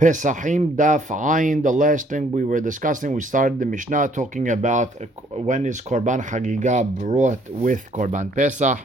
Pesachim Daf Ayin, the last thing we were discussing, we started the Mishnah talking about when is Korban Hagigah brought with Korban Pesach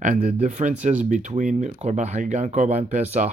and the differences between Korban Hagigah and Korban Pesach.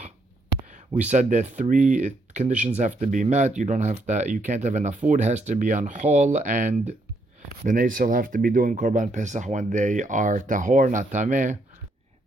We said that three conditions have to be met. You don't have to, you can't have enough food, it has to be on hol, and the Israel have to be doing Korban Pesach when they are tahor, not tameh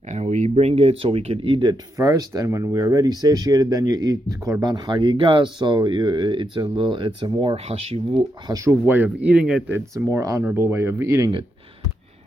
and we bring it so we can eat it first. And when we're already satiated then you eat korban hagiga. So you, it's a little it's a more hashivu, hashuv way of eating it. It's a more honorable way of eating it.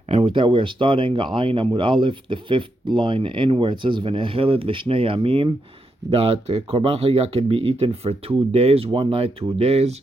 And with that we're starting ayin amud aleph the fifth line in where it says l'shnei yamim that korban hagiga can be eaten for two days one night two days.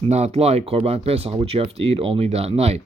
Not like korban pesach which you have to eat only that night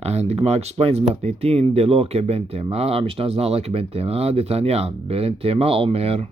and the Gemara explains matnitin delo keben tema. Our Mishnah is not like ben tema. The Tanya ben tema omer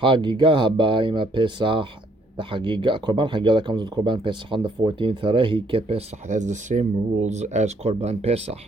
hagiga haba ima pesach. The hagiga korban hagiga that comes with korban pesach on the 14th. Harehi ke pesach has the same rules as korban pesach.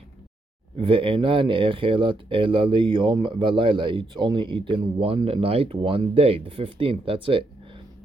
Ve'ena ne'echelat ela liyom v'layla. It's only eaten one night, one day, the 15th. That's it.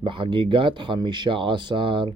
B'hagigat hamisha asar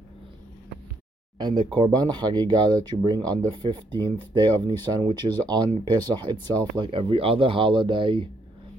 and the Korban Hagigah that you bring on the 15th day of Nisan, which is on Pesach itself, like every other holiday.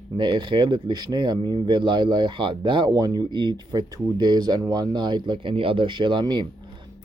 That one you eat for two days and one night, like any other shelamim.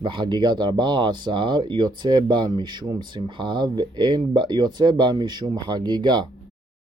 בחגיגת 14 יוצא בה משום שמחה ואין יוצא בה משום חגיגה.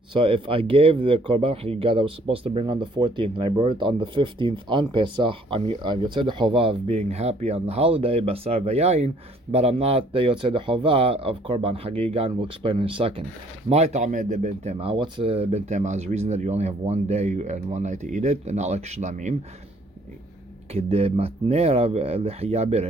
So if I gave the korban chagigah that I was supposed to bring on the 14th and I brought it on the 15th on Pesach, I'm yotzei the chova of being happy on the holiday, basar vayayin, but I'm not the yotzei the of korban chagigah, and we'll explain in a second. My tamed de bentema. What's uh, a bentema's reason that you only have one day and one night to eat it, and not like shlamim?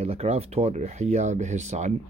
Like Rav taught his son.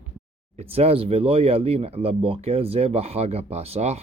It says, "Velo yalin laboker ze v'chag pasach."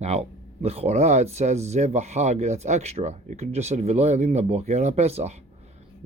Now, L'chora, it says Zeva Hag, that's extra. You could just say V'lo yalin boker Pesach.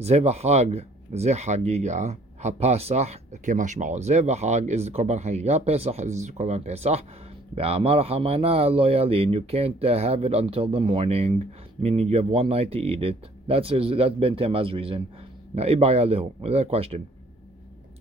Zeva Hag, Ze Hagiga, HaPasach, kemashmao. Zeva Hag is the Korban Hagiga, Pesach is Korban Pesach. Ve'amar Hamana lo yalin, you can't uh, have it until the morning, meaning you have one night to eat it. That's that's Ben Tema's reason. Now, Ibayalehu, with that question.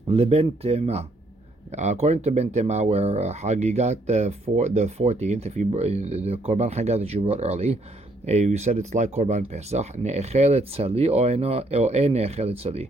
Leben Tema. According to Bentema, where uh, Hagigat the for the fourteenth, if you the Korban Hagigat that you brought early, uh, you said it's like Korban Pesach. Ne'echelet sali or ne'echelet.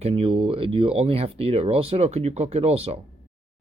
Can you do you only have to eat it roasted or could you cook it also?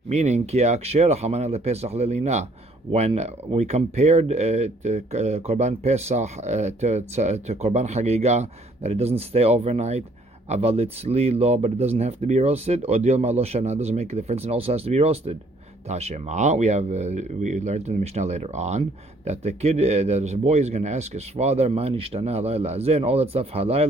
Meaning ki aksher lepesach lelina. When we compared uh, to, uh, Korban Pesach uh, to, to, to Korban Hagiga, that it doesn't stay overnight aval itzli lo, but it doesn't have to be roasted, or dilma lo shana doesn't make a difference, and also has to be roasted. Tashema, we have uh, we learned in the Mishnah later on that the kid, uh, that the boy is going to ask his father, man ishtana halayla and all that stuff halayl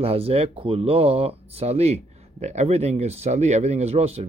hazeh kulo sali. Everything is sali, everything is roasted.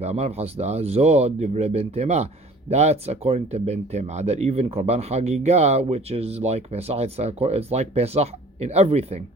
That's according to Bentema, that even Korban Hagiga, which is like Pesach, it's like Pesach in everything.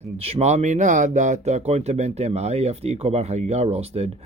And Shema Mina that uh, according to Ben Tema, you have to eat Korban Chagiga roasted.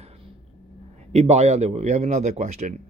We have another question.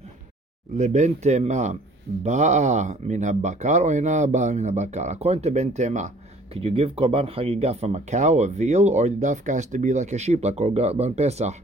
Leben Tema ba'a min habakar or ina ba'a min habakar? According to Ben Tema, could you give Korban Chagiga from a cow, a veal, or the dafka has to be like a sheep, like Korban Pesach?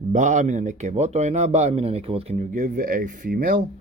Ba'a min nekevot or ina ba'a min nekevot? Can you give a female?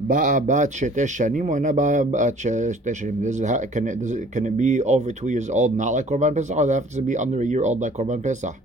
ba'a bat shetesh or not ba'a bat shetesh Does it can it, does it can it be over two years old? Not like korban pesach. Or does it have to be under a year old like korban pesach?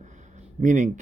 Meaning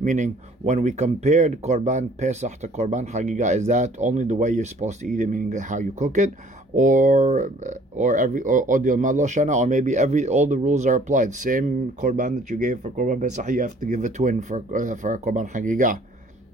Meaning when we compared korban pesach to korban chagiga, is that only the way you're supposed to eat it? Meaning how you cook it, or or every or or maybe every all the rules are applied. Same korban that you gave for korban pesach, you have to give a twin for uh, for korban hagigah.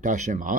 תשמע,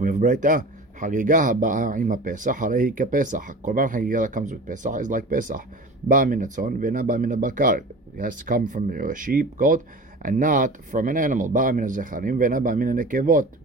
וברייתא, חגיגה הבאה עם הפסח, הרי היא כפסח. הקורבן חגיגה that comes with פסח is like פסח. באה מן הצאן ואינה באה מן הבקר. It has to come from a sheep, goat, and not from an animal. באה מן הזכרים ואינה באה מן הנקבות.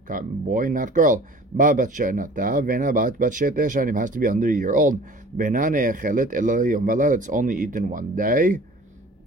boy, not girl. באה בת שנתה ואינה בת בת שתי שנים. has to be under a year old. ואינה נאכלת אלא יום ולילה. It's only eaten one day.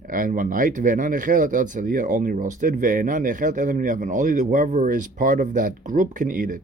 and one night el only roasted and only whoever is part of that group can eat it.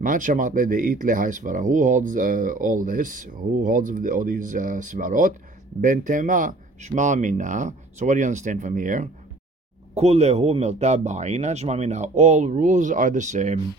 Machamat le'deit le'haisvara. Who holds uh, all this? Who holds all these uh, svarot? Bentema shma mina. So what do you understand from here? Kulehu milta ba'ina shma mina. All rules are the same.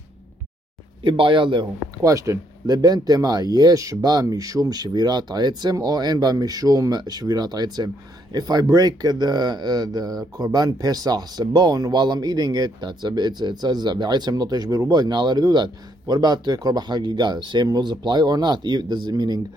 Ibaya lehu. Question. לבין תמה, יש בה משום שבירת העצם או אין בה משום שבירת העצם? If I break the uh, the korban pesach bone while I'm eating it, that's a, it's, it says בעצם לא תשברו בו, you're not allowed to do that. What about the korban hagiga? Same rules apply or not? Does it meaning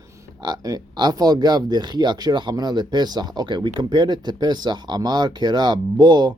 afal gav dechi akshir hamana lepesach? Okay, we compared it to pesach. Amar kera bo. עצם לא תשברו בו,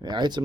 If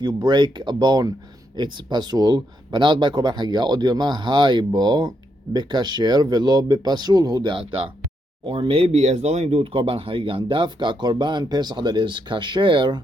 you break a bone, it's pasul, but not by korban hagia. Od yoma haibo bekasher velo bepasul hudata. Or maybe as nothing to do with korban hagia. Dafka korban pesach that is kasher,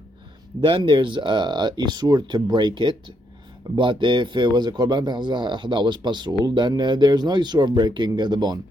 then there's a, a to break it. But if it was a korban pesach that was pasul, then uh, there's no issur of breaking uh, the bone.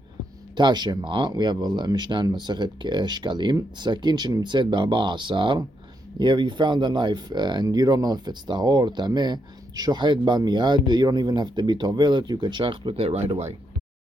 Tashema, we have a Mishnah in Masachet eh, Shkalim. Sakin shenimtzed ba'arba asar. You have you found a knife uh, and you don't know if it's tahor, tameh. Shohed ba'miyad. You don't even have to be tovelet. You could shacht with it right away.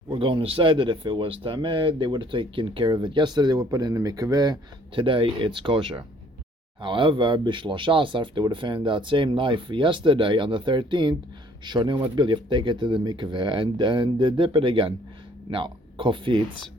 We're going to say that if it was tameh, they would have taken care of it yesterday. They would put it in a mikveh. Today it's kosher. However, bishlosha they would have found that same knife yesterday on the 13th. Shonim Bil, you have to take it to the mikveh and and dip it again. Now, kofitz,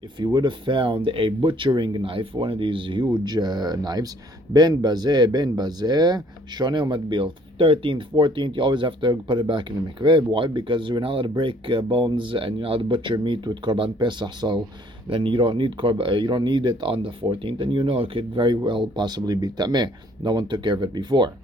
if you would have found a butchering knife, one of these huge uh, knives, ben bazeh, ben bazeh, shone matbil. 13th, 14th, you always have to put it back in the mikveh. Why? Because you're not allowed to break uh, bones and you're not allowed to butcher meat with korban pesach. So then you don't need korban, uh, you don't need it on the 14th, and you know it could very well possibly be tameh. No one took care of it before.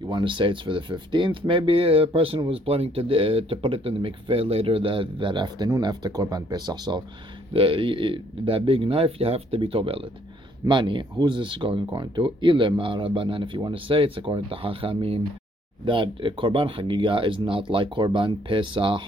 You want to say it's for the 15th? Maybe a person was planning to uh, to put it in the mikveh later that, that afternoon after korban pesach. So the, that big knife, you have to be tobelet. Money, who's this going according to? Ilema Rabbanan, if you want to say it's according to Hachamim, that Korban Hagiga is not like Korban Pesach,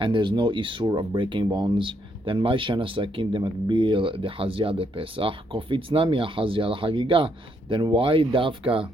and there's no Isur of breaking bones, then my Shana Sakin de de Hazia de Pesach, Kofitz Namia Hazia Hagiga, then why Davka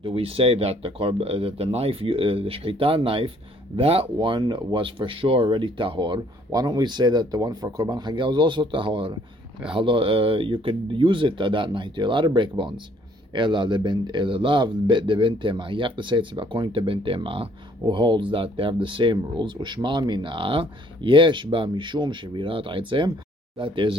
do we say that the korb, uh, that the knife, uh, the shchita knife, that one was for sure already tahor? Why don't we say that the one for korban hagel was also tahor? Uh, you could use it that night. You're allowed to break bones. Ela lav de You have to say it's according to bentema, who holds that they have the same rules. Ushma mina yesh ba mishum shevirat aitzem. That there's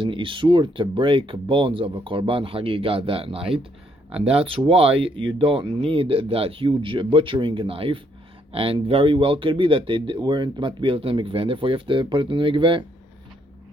an isur to break bones of a korban hagigah that night, and that's why you don't need that huge butchering knife. And very well could be that they weren't matbil in the mikveh, therefore you have to put it in the mikveh.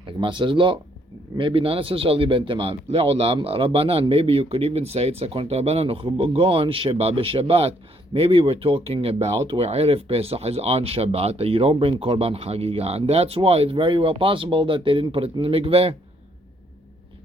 Like Ma says, lo maybe not necessarily ben. Le'olam Rabbanan. Maybe you could even say it's a to Rabbanan. Uchubogon sheba. Maybe we're talking about where Erev Pesach is on Shabbat, that you don't bring Korban Hagiga, and that's why it's very well possible that they didn't put it in the mikveh.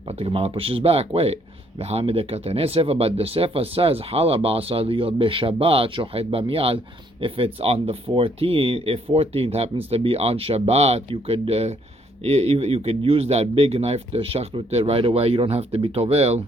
But the Gemara pushes back. Wait. But the Sefer says Halar Ba'asar Liyot B'Shabbat Shochet B'Miyad. If it's on the 14th, if 14th happens to be on Shabbat, you could uh, you could use that big knife to shacht with it right away. You don't have to be tovel.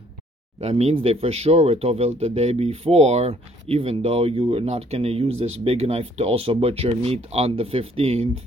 That means they for sure were tovel the day before, even though you are not going to use this big knife to also butcher meat on the 15th.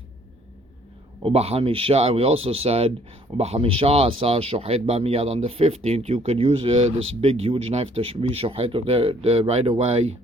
And we also said Ubahamisha asa shohet bamiyad on the 15th. You could use uh, this big, huge knife to be shohet right away,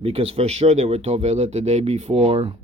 because for sure they were tovelet the day before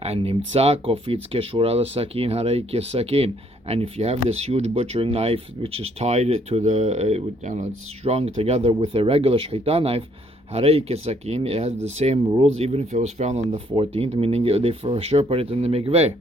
and nimtza kofitz keshura sakin harei sakin. And if you have this huge butchering knife, which is tied to the, uh, know, strung together with a regular shchita knife, it has the same rules, even if it was found on the 14th, meaning they for sure put it in the mikveh.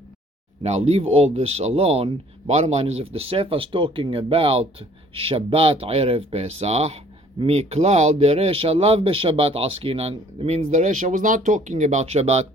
Now leave all this alone. Bottom line is if the Sefer is talking about Shabbat Erev Pesach, Miklal Deresha Lav Beshabbat Askinan, it means the Resha was not talking about Shabbat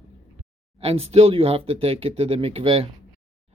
and still you have to take it to the mikveh.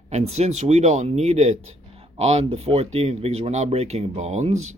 And since we don't need it on the 14th because we're not breaking bones,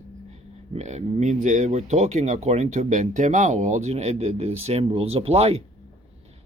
means we're talking according to Ben Tema, the, same rules apply.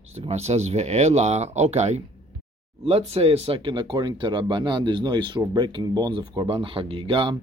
So the Gemara says, Ve'ela, okay. Let's say a second, according to Rabbanan, there's no issue of breaking bones of Korban Hagiga.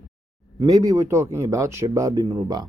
Maybe we're talking about Sheba Bimruba.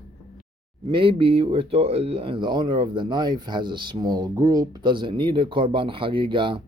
maybe we're to- the owner of the knife has a small group, doesn't need a korban hagiga,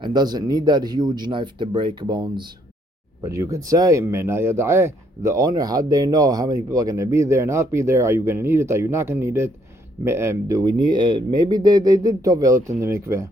and doesn't need that huge knife to break bones. But you could say, the owner, how they know how many people are going to be there, not be there? Are you going to need it? Are you not going to need it? Um, do we need? Uh, maybe they, they did tovel it in the mikveh.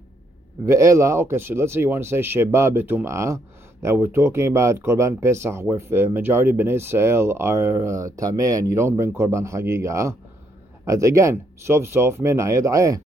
Ve'ela, okay, so let's say you want to say sheba betum'ah, that we're talking about Korban Pesach, where uh, majority of Bnei Israel are uh, tameh and you don't bring Korban Hagiga. As again, sof sof menayad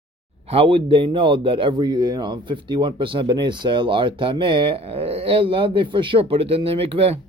How would they know that every you know 51% Bnei Israel are tameh? Ella, they for sure put it in the mikveh.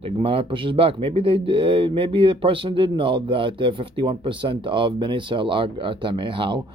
The Gemara pushes back. Maybe they, uh, maybe the person didn't know that uh, 51% of Bnei Israel are, are tameh. How?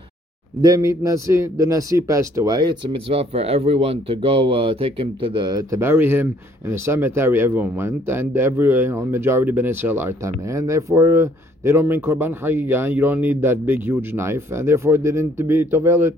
They meet Nasi. The Nasi passed away. It's a mitzvah for everyone to go uh, take him to the to bury him in the cemetery. Everyone went, and every you know majority Ben Israel are tameh, and therefore uh, they don't bring korban chagigan. You don't need that big huge knife, and therefore they didn't to be tovelit.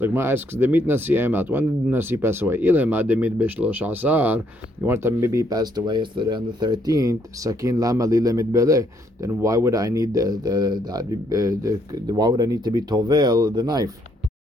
So Gemara asks, the meet Nasi emat. When did Nasi pass away? Ilema the meet b'shlosh asar. You want to maybe he passed away yesterday on the thirteenth. Sakin lama lile bele. Then why would I need the the, the, the, why would I need to be tovel the knife?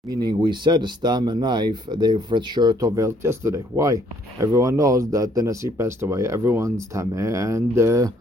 Meaning we said stam a knife. They for sure tovel yesterday. Why? Everyone knows that the Nasi passed away. Everyone's tameh, and uh,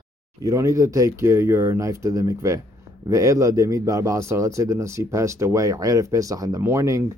you don't need to take your, your knife to the mikveh. Ve'ela demid ba'arba'asar. Let's say the Nasi passed away Erev Pesach in the morning,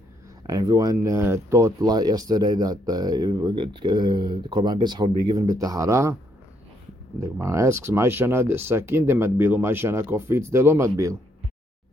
and everyone uh, thought yesterday that uh, uh, the Korban Pesach would be given b'tahara. The Gemara asks, "Ma'ishana sakin de madbil, ma'ishana kofitz de lo madbil."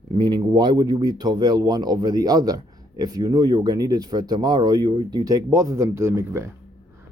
Meaning, why would you be tovel one over the other? If you knew you were going to need it for tomorrow, you you take both of them to the mikveh.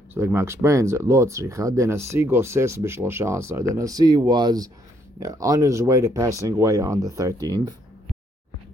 So the Gemara explains, "Lo tzricha de nasi goses b'shlosha asar." The nasi was on his way to passing away on the 13th.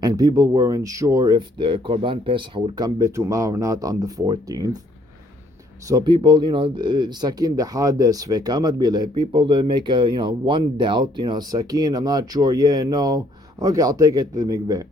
And people were unsure if the Korban Pesach would come Betumah or not on the 14th. So people, you know, Sakin the had svekamat bile. People they make a, you know, one doubt. You know, Sakin, I'm not sure. Yeah, no. Okay, I'll take it to the mikveh.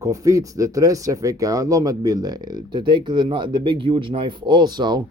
Kofitz the tres lomat bile. To take the the big huge knife also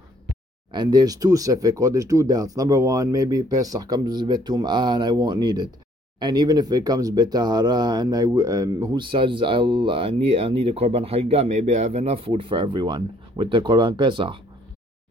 and there's two sefik or there's two doubts. Number one, maybe Pesach comes with tum'ah and I won't need it. And even if it comes betahara, and I, um, who says I'll I need I need a korban haggah? Maybe I have enough food for everyone with the korban pesach.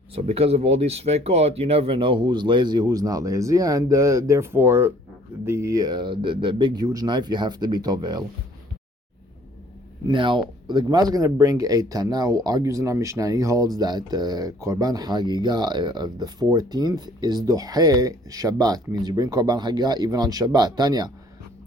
So because of all these fekot, you never know who's lazy, who's not lazy, and uh, therefore the, uh, the the big huge knife you have to be tovel. Now, the Gemara is going to bring a Tana who argues in our Mishnah. He holds that uh, Korban Hagiga uh, of the 14th is Dohe Shabbat. Means you bring Korban Hagiga even on Shabbat. Tanya.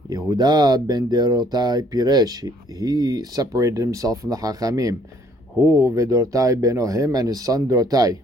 Yehuda ben Derotai Piresh. He, separated himself from the Hachamim. Hu vedortai benohim and his son Dortai.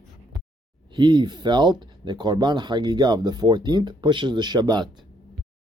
He felt the Korban Hagiga of the 14th pushes the Shabbat.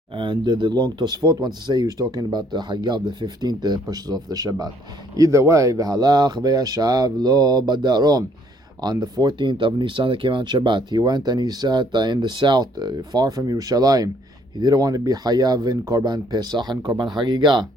And uh, the long Tosfot wants to say he was talking about the Hagab, the 15th, that pushes off the Shabbat. Either way, v'halach ve'yashav lo badarom. On the 14th of Nisan that came on Shabbat, he went and he sat uh, in the south, uh, far from Yerushalayim. He didn't want to be Hayav in Korban Pesach and Korban Hagigah.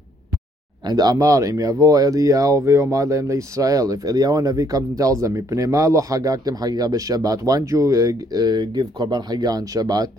And Amar, im yavo Eliyahu ve'omar le'em le'Yisrael. If Eliyahu Navi comes and tells them, Mipnei lo hagaktem Hagigah b'Shabbat, why don't you uh, uh, give Korban Hagigah on Shabbat?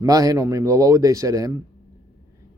Mahin Omrim Lo, what would they say to him?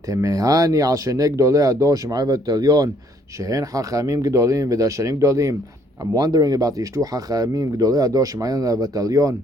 Temehani al sheneg dole adosh ma'avet elyon shehen hachamim gedolim v'dashanim gedolim. I'm wondering about these two hachamim gedole adosh ma'avet elyon.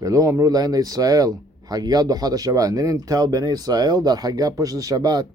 Ve'lo amru lahen Israel hagiyad dochat Shabbat. And they didn't tell Bnei Israel that hagiyad pushes Shabbat.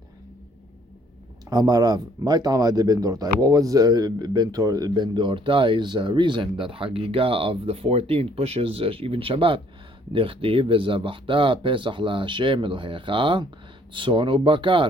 Amarav, my time Talmud ben Dortai. What was uh, ben, ben Dortai's uh, reason that Hagiga of the 14th pushes uh, even Shabbat? דכתיב וזבחת פסח להשם אלוהיך צאן ובקר.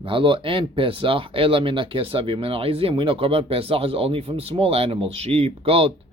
והלא אין פסח אלא מן הכסבים ומן העזים. We know korban pesach is only from small animals, sheep, goat.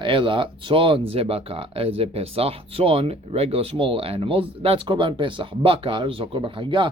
אלא צאן זה בקר, זה פסח, צאן, regular small animals, that's korban pesach. בקר, זו korban חגיגה,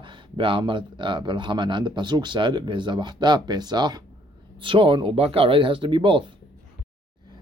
ברחמנן, the pasuk said, וזבחת פסח, צאן ובקר, right? It has to be both.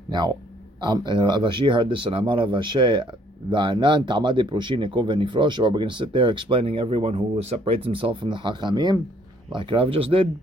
Now, um, uh, Eh, Avashi heard this and Amar Avashe Va'anan Tamade Prushin Nekov Nifrosh, or we're going to sit there explaining everyone who separates himself from the Hachamim, like Rav just did.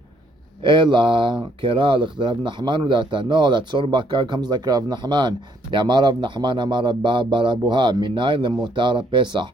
Ela Kera Rav Nachman Udata. No, that Sor Bakar comes like Rav Nachman. The Amar Rav Nachman Amar Abba Barabuha Minay Lemotara Pesach.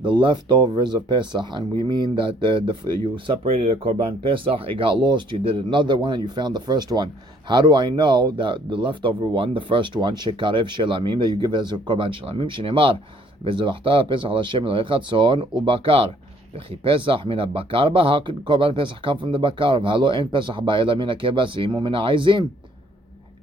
the leftovers of Pesach, and we mean that the, the, you separated a Korban Pesach, it got lost, you did another one, and you found the first one. How do I know that the leftover one, the first one, Shekarev Shelamim, that you give as a Korban Shelamim, Shinemar, וזבחת פסח על השם אלוהיך צאן ובקר. וכי פסח מן הבקר בה, how could Korban Pesach come from the bakar? והלא אין פסח בה אלא מן הכבשים ומן העזים.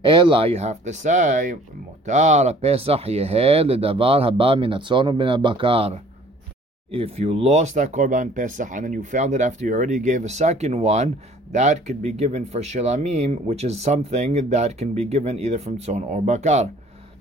אלא, you have to say, מותר הפסח יהא לדבר הבא מן הצאן ומן הבקר. If you lost that Korban Pesach and then you found it after you already gave a second one, that could be given for Shilamim, which is something that can be given either from Tzon or Bakar.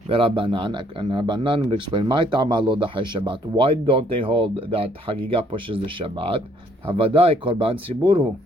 Rabbanan, and Rabbanan would explain, My Shabbat. Why don't they hold that Hagiga pushes the Shabbat? Havadai Korban Siburhu.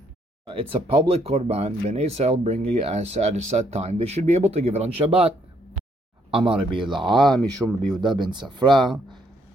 It's a public Korban. Bnei Israel bring it at a set time. They should be able to give it on Shabbat. Amar Rabbi Mishum Rabbi ben Safra.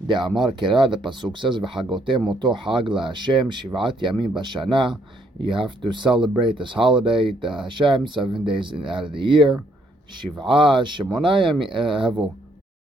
דאמר קרא, the pasuk says, וחגותם אותו חג להשם שבעת ימים בשנה. You have to celebrate this holiday to Hashem seven days out of the year. Shiv'a shemona yamim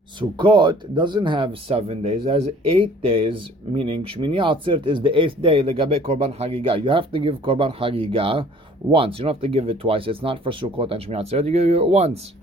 Sukkot doesn't have seven days; it has eight days. Meaning Shmini Atzirt is the eighth day. Legabe Korban Hagiga. You have to give Korban Hagiga once. You don't have to give it twice. It's not for Sukkot and Shmini Atzirt. You give it once.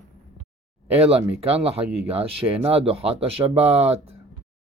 Ela mikan lahagiga she'ena dochat Shabbat.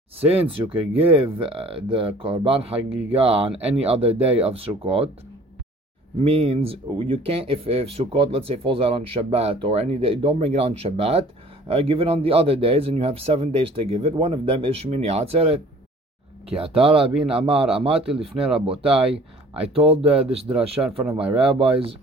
Since you can give uh, the Korban Hagiga on any other day of Sukkot, means you can't, if, if Sukkot, let's say, falls out on Shabbat or any day, don't bring it on Shabbat, uh, give it on the other days, and you have seven days to give it. One of them is Shmini Atzeret. כי אתה רבין אמר, אמרתי לפני רבותיי, I told uh, this drasha in front of my rabbis,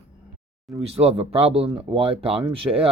we still have a problem. Why? Sometimes you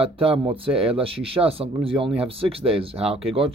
only have six days. How? Eh, First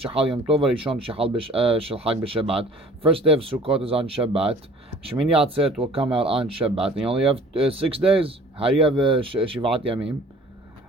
day of Sukkot is on Shabbat. Shemini Atzeret will come out on Shabbat. And you only have uh, six days. How do you have eh, Shivat Yamim?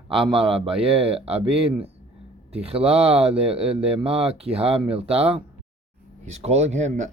Amar Abaye Abin Tichla Lema Kiha Milta. He's calling him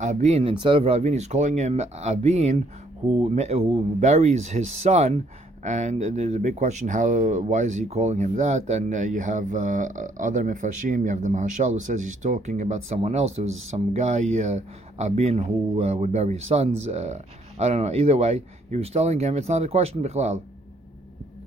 Abin instead of Rabin. He's calling him Abin, who who buries his son and there's a big question: How? Why is he calling him that? And uh, you have uh, other mefashim. You have the Mahashal who says he's talking about someone else. There was some guy uh, Abin who uh, would bury his sons. Uh, I don't know. Either way, he was telling him it's not a question bichlal.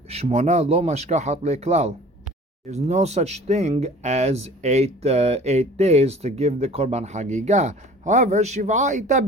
Shmona lo mashkahat leklal. There's no such thing as eight uh, eight days to give the korban hagigah. However, Shiva Ita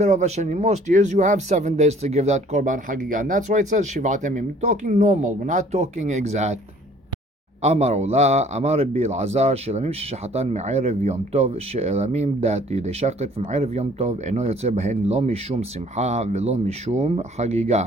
most years you have seven days to give that Korban Hagiga. And that's why it says Shiva Temim. We're talking normal, we're not talking exact. אמר עולה, אמר רבי אלעזר, שלמים ששחטן מערב יום טוב, שלמים that they shechted from ערב יום טוב, אינו יוצא בהן לא משום שמחה ולא משום חגיגה.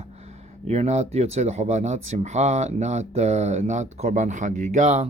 You're not יוצא לחובה, not שמחה, not, uh, not קורבן חגיגה.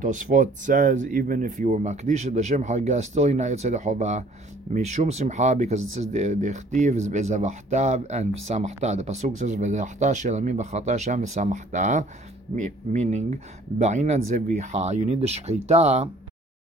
Tosfot says, even if you were makdish Hashem Haggah, still you're not Yotzei Chova. Mishum Simcha, because it says the the Chtiv is Bezavachta and Samachta. The Pasuk says Bezavachta Shelamim Bachata Hashem Samachta, meaning Ba'inan Zeviha, you need the Shechita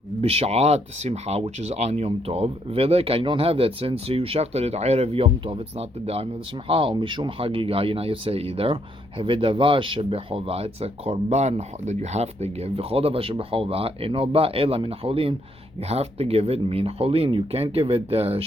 Bishat Simcha, which is on Yom Tov. Veleka, I don't have that since you shechted it Erev Yom Tov. It's not the time of the Simcha. Or Mishum Hagiga, you know, you say either. Hevedavar Shebechova, it's a korban that you have to give. V'chodavar Shebechova, eno ba ela min cholin. You have to give it min cholin. You can't give it uh.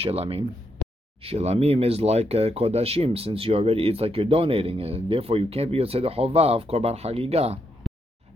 Shelamim is like uh, kodashim, since you already, it's like you're donating it. Therefore, you can't be Yotzei the Chova of korban Hagiga.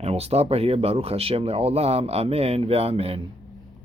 And we'll stop right here. Baruch Hashem le'olam. Amen ve'amen.